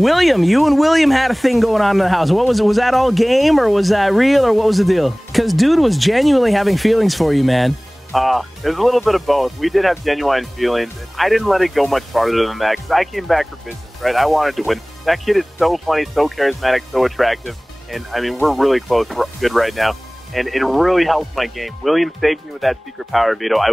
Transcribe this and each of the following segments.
William, you and William had a thing going on in the house. What was it? Was that all game or was that real or what was the deal? Because dude was genuinely having feelings for you, man. Uh, it a little bit of both. We did have genuine feelings, and I didn't let it go much farther than that because I came back for business, right? I wanted to win. That kid is so funny, so charismatic, so attractive, and I mean, we're really close. We're good right now, and it really helped my game. William saved me with that secret power veto. I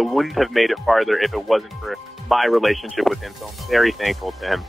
wouldn't have made it farther if it wasn't for my relationship with him, so I'm very thankful to him.